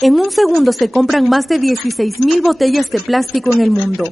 En un segundo se compran más de 16.000 botellas de plástico en el mundo.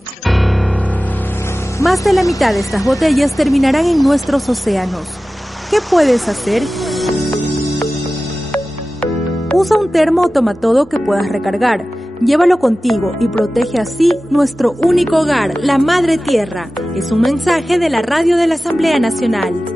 Más de la mitad de estas botellas terminarán en nuestros océanos. ¿Qué puedes hacer? Usa un termo todo que puedas recargar. Llévalo contigo y protege así nuestro único hogar, la Madre Tierra. Es un mensaje de la radio de la Asamblea Nacional.